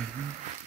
Mm-hmm.